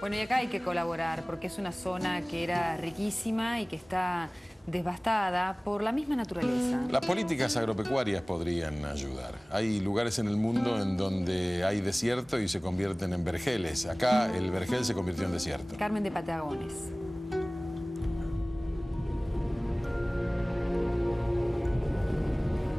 Bueno, y acá hay que colaborar porque es una zona que era riquísima y que está devastada por la misma naturaleza. Las políticas agropecuarias podrían ayudar. Hay lugares en el mundo en donde hay desierto y se convierten en vergeles. Acá el vergel se convirtió en desierto. Carmen de Patagones.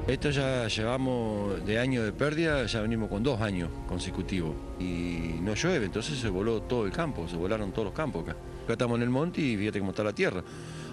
Esto ya llevamos de año de pérdida, ya venimos con dos años consecutivos. Y no llueve, entonces se voló todo el campo, se volaron todos los campos acá. Acá estamos en el monte y fíjate cómo está la tierra.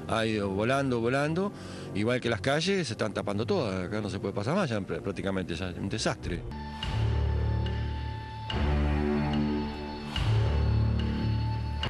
Ha ido volando, volando, igual que las calles se están tapando todas, acá no se puede pasar más, ya prácticamente ya es un desastre.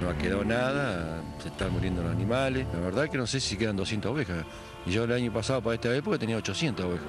No ha quedado nada, se están muriendo los animales. La verdad que no sé si quedan 200 ovejas. Y yo el año pasado para esta época tenía 800 ovejas.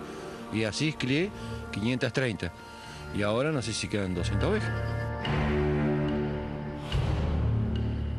Y así esclié 530. Y ahora no sé si quedan 200 ovejas.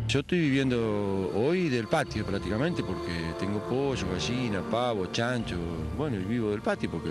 Yo estoy viviendo hoy del patio prácticamente porque tengo pollo, gallina, pavo, chancho. Bueno, vivo del patio porque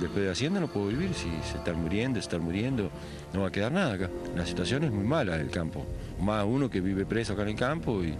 después de Hacienda no puedo vivir. Si se están muriendo, se están muriendo, no va a quedar nada acá. La situación es muy mala del campo. Más uno que vive preso acá en el campo y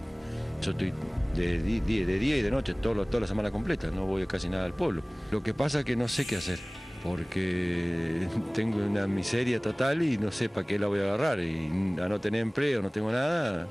yo estoy de, día y de noche, todo, toda la semana completa, no voy casi nada al pueblo. Lo que pasa es que no sé qué hacer, porque tengo una miseria total y no sé para qué la voy a agarrar. Y a no tener empleo, no tengo nada,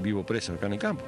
vivo preso acá en el campo.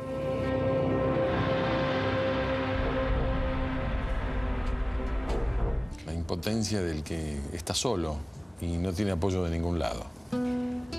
La impotencia del que está solo y no tiene apoyo de ningún lado.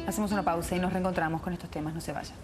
Hacemos una pausa y nos reencontramos con estos temas, no se vayan.